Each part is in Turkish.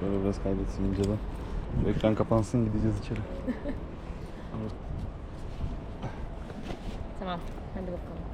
Şöyle biraz kaydetsin inceden. Şu ekran kapansın gideceğiz içeri. Tamam. Hadi bakalım.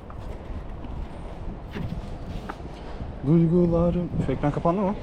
Duygularım. Şu ekran kapandı mı?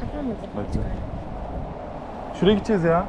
Kapanmadı. Bence. Şuraya gideceğiz ya.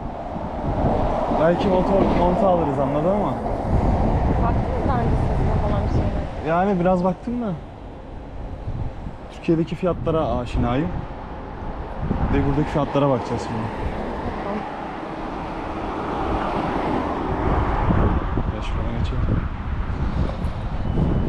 Belki motor montu alırız anladın mı? Baktın mı daha önce sesine falan bir şeyler? Yani biraz baktım da. Türkiye'deki fiyatlara aşinayım. Bir de buradaki fiyatlara bakacağız şimdi. Geçelim.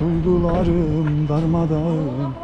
Duygularım darmadağın.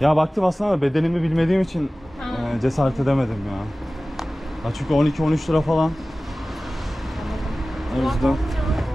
Ya baktım aslında da bedenimi bilmediğim için e, cesaret edemedim ya. ya çünkü 12-13 lira falan. O yüzden.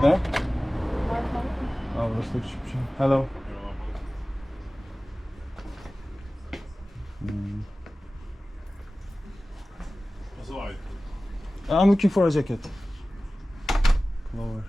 Ne? Aa burası da küçük bir şey. Hello. I'm looking for a jacket. Lower.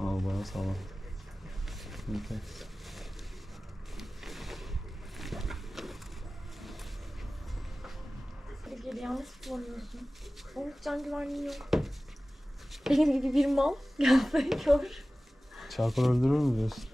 Aa bayağı sağlam. Okay. Yanlış kullanıyorsun. Onun can güvenliği yok. Benim gibi bir mal gelse kör. Çarpar öldürür mü diyorsun?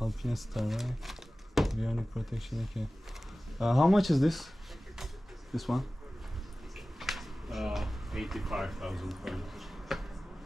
Uyatırım. Alpinistar, right? Bionic protection, okay. Uh, how much is this? This one? Uh, 85,000 pounds.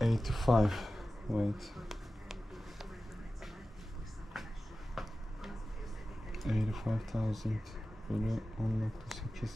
85. Wait. 85,000 bölü 10.8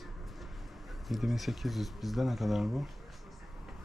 7800 bizde ne kadar bu?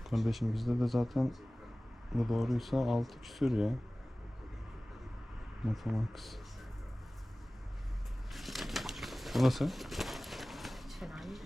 Kardeşim bizde de zaten bu doğruysa 6 küsür ya. Motomax. Bu nasıl? Hiç fena değil.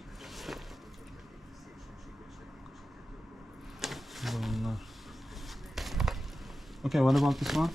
Bu onlar. Okay, what about this one?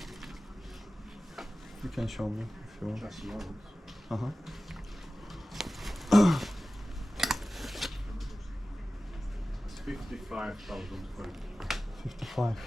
You can show me if you want. Just a moment. Uh-huh. It's 55,000 pounds.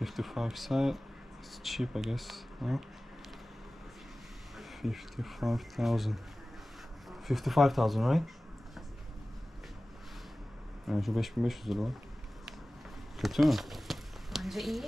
55. 55 side. It's cheap, I guess. Huh? 55,000. 55,000, right? Yani şu 5500 lira. Kötü mü? Bence iyi.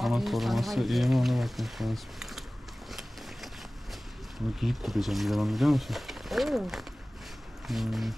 Ama koruması iyi. mi ona bakmak lazım. Bunu giyip gideceğim bir zaman biliyor musun? Oo. Hmm.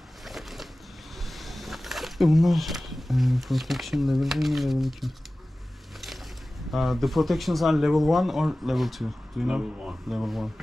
E bunlar e, protection level 1 mi level 2? Uh, the protections are level 1 or level 2? Do you know? Level 1. Level 1.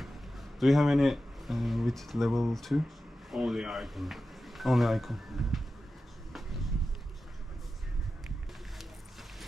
Do you have any uh, with level 2? Only icon. Only icon.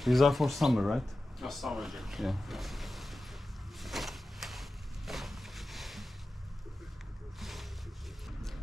These are for summer, right? A summer jacket. Yeah.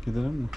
Gidelim mi?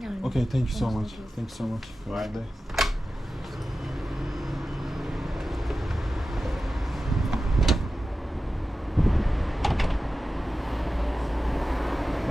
Yani. Okay, thank you so much. Thank you so much. Bye. good day.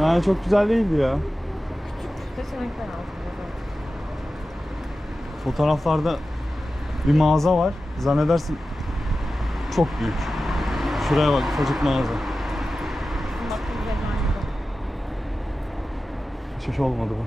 Yani çok güzel değildi ya. Seçenekler lazım. evet. Fotoğraflarda bir mağaza var. Zannedersin çok büyük. Şuraya bak, ufacık mağaza. Bizim baktığımız yer aynı. Hiç hoş olmadı bu.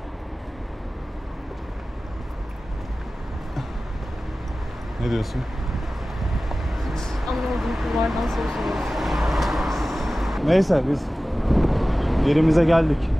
Ne diyorsun? Anlamadığım kullardan soru. Neyse biz yerimize geldik.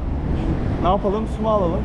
Ne yapalım? Su mu alalım?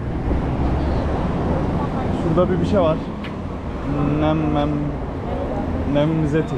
Şurada bir bir şey var. Nem nem nemzeti.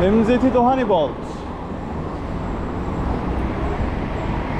Nemzeti Dohani Bolt.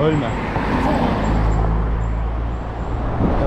Ölme.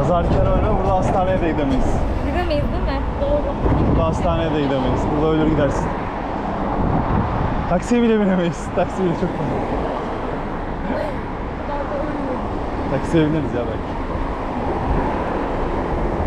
Yazarken ölme, burada hastaneye de gidemeyiz. Gidemeyiz değil mi? Doğru. Burada hastaneye de gidemeyiz. Burada ölür gidersin. Taksiye bile binemeyiz. Taksi bile çok pahalı. Taksiye bineriz ya belki.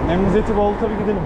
Memlezeti bol tabii gidelim.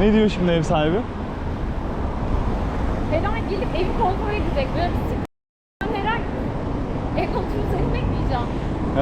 Ne diyor şimdi ev sahibi? Her an gelip evi kontrol edecek. Böyle bir sık- Ben her an ev kontrolü seni bekleyeceğim.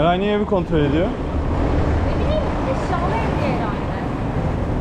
Eray niye evi kontrol ediyor? Ne bileyim eşyalı ev diye herhalde.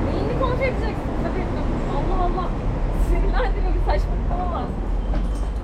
Neyini kontrol edeceksin? Tabii Allah Allah. Sinirlendim bir saçmalık olamaz.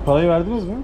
Parayı verdiniz mi?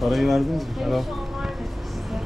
Parayı verdiniz mi? Hayır Helal. şu an vermedik işte.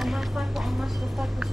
Anlaşsak mı anlaşmasak mı?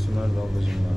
Su nerede ablacım ya?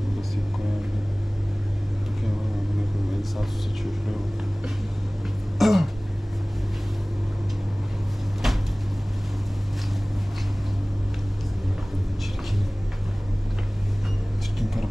Burada sik koyardı. Okey var ne koyayım. El sağ su saçıyor şuraya bak.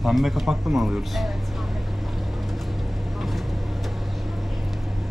Pembe kapaklı mı alıyoruz? Evet.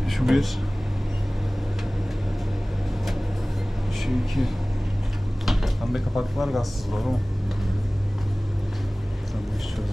Şu bir. Şu iki. Pembe kapaklılar gazsız doğru mu? İşi çözdün.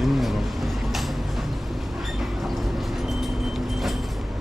Bilmiyorum.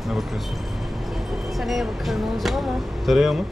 Ne bakıyorsun? Saraya bakarım olacak ama. Tereyağı mı?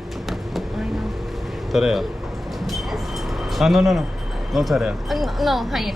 Tereyağı. Ha no no no. No tereyağı. Ay, No, hayır.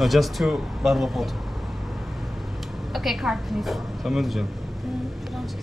No, just two bottle of water. okay, card please. Sen mi ödeyeceksin? Birazcık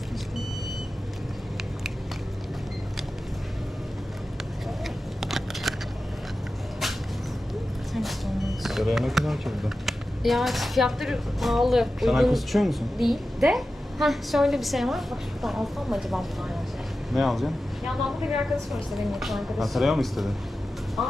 Tereyağı ne kadar ki burada? Ya fiyatları pahalı. Sen uygun alkol içiyor musun? değil de Heh şöyle bir şey var. Bak şuradan alsam mı acaba bunlardan şey? Ne alacaksın? Yandan burada bir arkadaş var işte benim yakın arkadaşım. tereyağı mı istedin?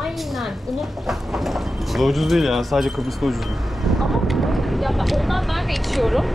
Aynen. Unut. Burada ucuz değil ya. Sadece Kıbrıs'ta ucuz. Ama ya ben ondan ben de içiyorum.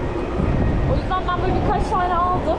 O yüzden ben böyle birkaç tane aldım.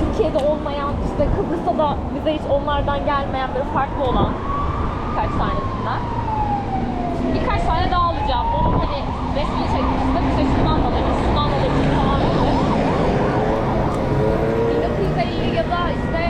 Türkiye'de olmayan, işte Kıbrıs'ta da bize hiç onlardan gelmeyen böyle farklı olan birkaç tanesinden. Birkaç tane daha alacağım. Onun hani resmini çekmiştim. İşte şundan da alırım, şundan da alırım falan gibi. 1950 ya da işte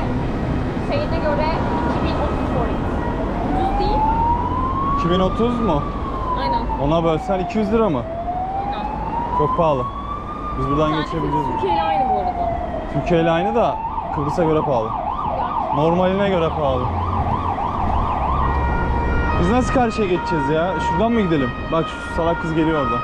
şeyine göre 2030 for it. Ucuz değil. 2030 mu? Aynen. Ona bölsen 200 lira mı? Aynen. Çok pahalı. Biz buradan Yani geçebileceğiz mi? Türkiye ile aynı bu arada. Türkiye ile aynı da Kıbrıs'a göre pahalı. Normaline göre pahalı. Biz nasıl karşıya geçeceğiz ya? Şuradan mı gidelim? Bak şu salak kız geliyor orada.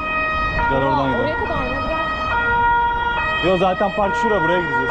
Gel oradan gidelim. Oraya kadar mı? Gel. Yo zaten park şura buraya gideceğiz.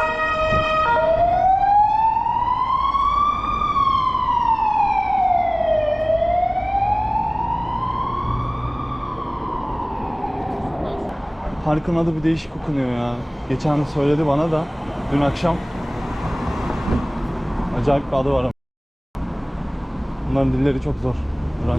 Parkın adı bir değişik okunuyor ya. Geçen söyledi bana da dün akşam. Acayip bir adı var ama. Bunların dilleri çok zor. Bırak.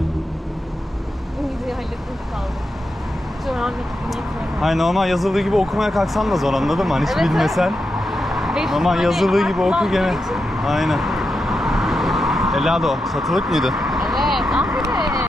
Bu videoyu halletmek kaldı. Hiç öğrenmek niyetim yok. Hayır normal yazıldığı gibi okumaya kalksan da zor anladın mı? Hani hiç Evet, evet. bilmesen. Ve Normal hani yazıldığı gibi oku gene. için- Aynen. Elado satılık mıydı? Evet, aferin.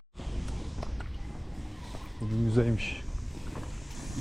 Bugün güzelmiş.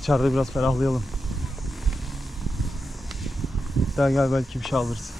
İçeride biraz ferahlayalım. Gel gel belki bir şey alırız.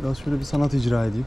Biraz şöyle bir sanat icra edeyim.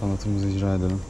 Sanatımızı icra edelim.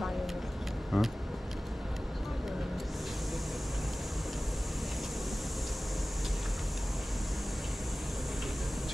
Ben yanıyorum. Ha?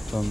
Çıktan.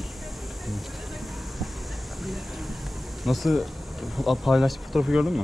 Nasıl paylaştığım fotoğrafı gördün mü?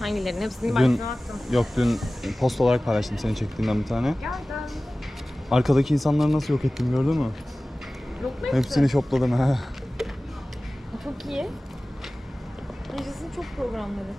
Hangilerinin? Hepsini Dün- ben baktım. Yok dün post olarak paylaştım senin çektiğinden bir tane. Gerçekten. Arkadaki insanları nasıl yok ettim gördün mü? Yok mu hepsi? Hepsini şopladım ha. Çok iyi. Yaşasın çok programları.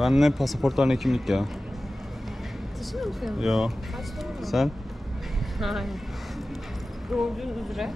Ben ne pasaportlar ne kimlik ya. Taşımıyor musun? Yo. Saçmalama. Sen? Aynen. Gördüğün üzere.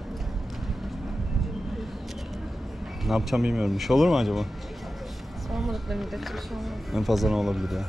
Ne yapacağım bilmiyorum. Bir şey olur mu acaba? Sormadıkları müddetçe bir şey olmaz. En fazla ne olabilir ya?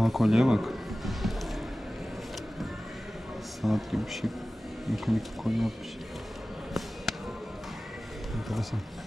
Aa kolyeye bak. Que bexiga. Não comi que colheu a bexiga. Interessante.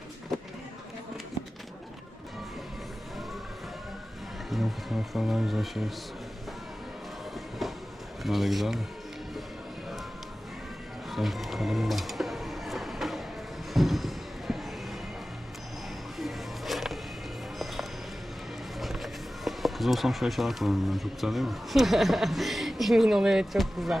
Kız olsam şöyle şeyler kullanırım ben. Çok güzel değil mi? Emin ol evet çok güzel.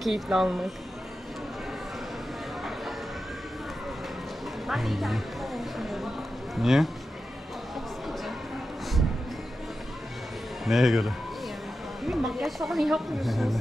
Keyifli almak. Niye? Neye göre? Makyaj falan yapmıyorsunuz.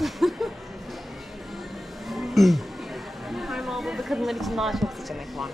Her mağazada kadınlar için daha çok seçenek var.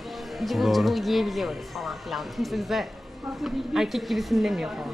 Cıvıl Doğru. cıvıl giyebiliyoruz falan filan. Kimse bize erkek gibisin demiyor falan.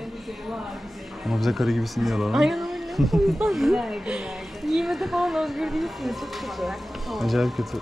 Ama bize karı gibisin diyorlar. Aynen öyle. O yüzden giymede falan özgür değilsiniz. Çok kötü. Acayip kötü.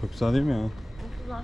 Çok güzel değil mi ya? Çok güzel.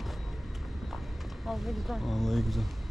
Fazla güzel. Vallahi güzel.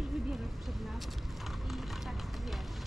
Musisz wybierać przed nas i tak wiesz.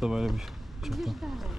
Da böyle bir çapa. Idziesz dalej.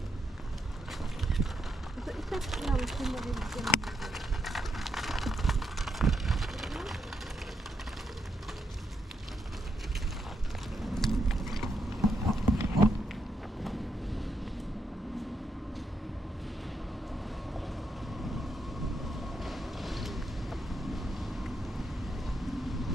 No to i tak miałeś nie mówić, gdzie mam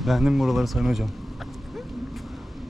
Beğendin mi buraları Sayın Hocam?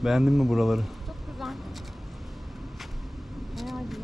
Beğendin mi buraları? Çok güzel. Bayağı güzel.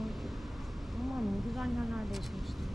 Aman ne güzel yerlerde yaşamıştım.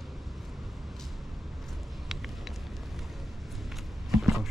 Çok hoş.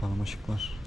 Sarmaşıklar.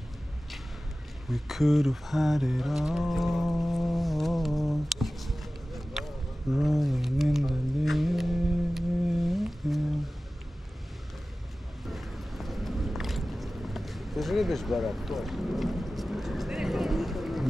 We could have had it all. Rolling in the deep. Ty ж любиш барак, точно.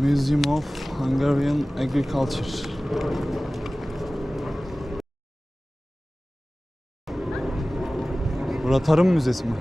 Museum of Hungarian Agriculture. Bura tarım müzesi mi?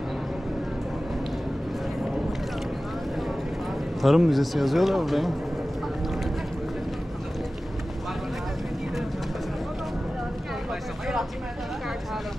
Tarım müzesi yazıyor da burada ya.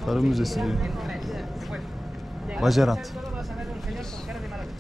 Tarım müzesi diyor. Bacerat.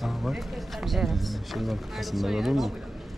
Aa bak. Evet. Şey var aslında gördün mü?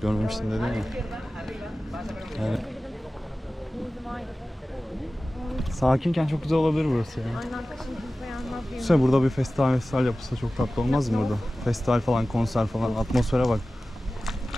Görmemiştim dedim ya. Yani sakinken çok güzel olabilir burası ya. Aynen burada bir festival festival yapılsa çok tatlı olmaz mı burada? Festival falan, konser falan, atmosfere bak.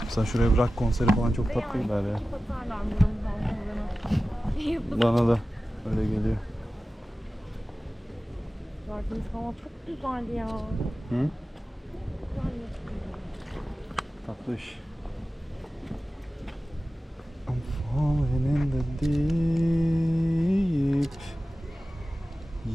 Mesela şuraya rock konseri falan çok tatlı gider ya. Bana da öyle geliyor. Gördüğünüz hava çok güzeldi ya. Hı? Güzel Tatlı iş. I'm falling in the deep.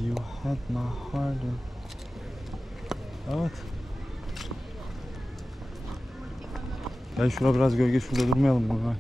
You had my heart. in- Evet. Gel şurada biraz gölge şurada durmayalım mı?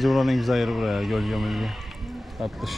Bence buranın en güzel yeri buraya. Gölge mölge. Tatlış.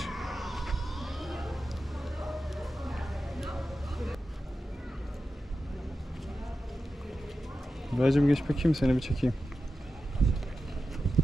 Buracım geç bakayım seni bir çekeyim.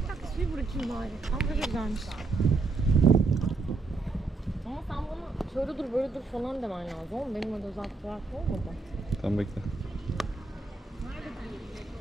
Taksiyi bırakayım bari. Ama güzelmiş. Ama sen bunu şöyle dur böyle dur falan demen lazım. Oğlum benim öyle özel fotoğrafım olmadı. Tamam bekle.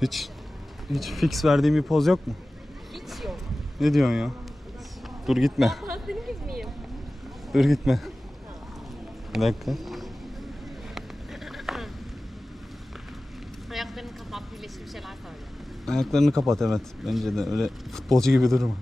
Hiç hiç fix verdiğim bir poz yok mu? Ne diyorsun ya? Dur gitme. Senin miyim? Dur gitme. Bir dakika. Ayaklarını kapat, birleşik bir şeyler söyle. Ayaklarını kapat evet. Bence de öyle futbolcu gibi durma.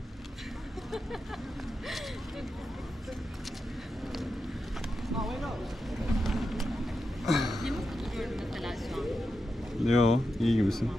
Yamuk duruyorum mesela şu iyi gibisin.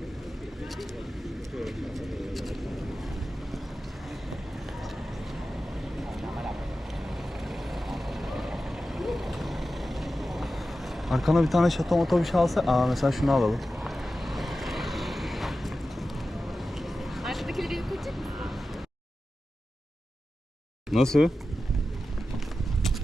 Arkana bir tane şato moto bir şey alsa... Aa mesela şunu alalım. Arkadakileri yukarı Nasıl?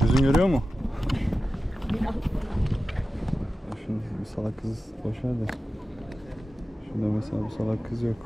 Gözün görüyor mu? Şunu bir salak kız boş ver de. Şurada mesela bu salak kız yok.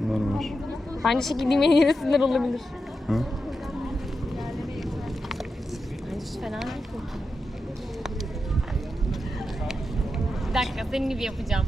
Bunlar var. Bence çekildiğim en iyi resimler olabilir. Hı? Bence hiç fena değil. Bir dakika senin gibi yapacağım.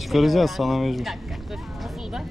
Çıkaracağız sana mecbur. Bir dakika dur. Nasıl da?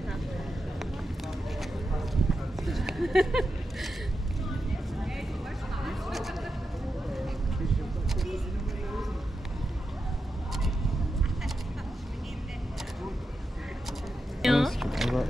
Ya. Neyse ki, Orada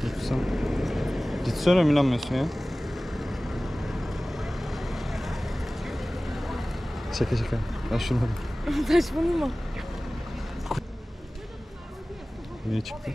tutsam. Gitsene mi inanmıyorsun ya? Şaka şaka. Ben şunu alayım. Saçmalama. Niye çıktı?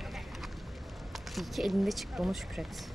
İyi ki elinde çıktı ona şükret.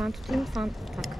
Ben tutayım sen tak.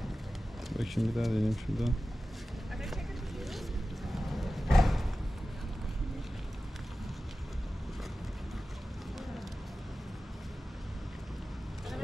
Bak şimdi bir daha deneyeyim şurada.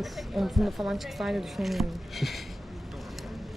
Of, omzunda falan çıksaydı düşünemiyorum.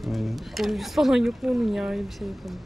Aynen. Koruyucusu falan yok mu onun ya öyle bir şey yapalım.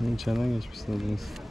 Bunun içeriden geçmişsin adınız.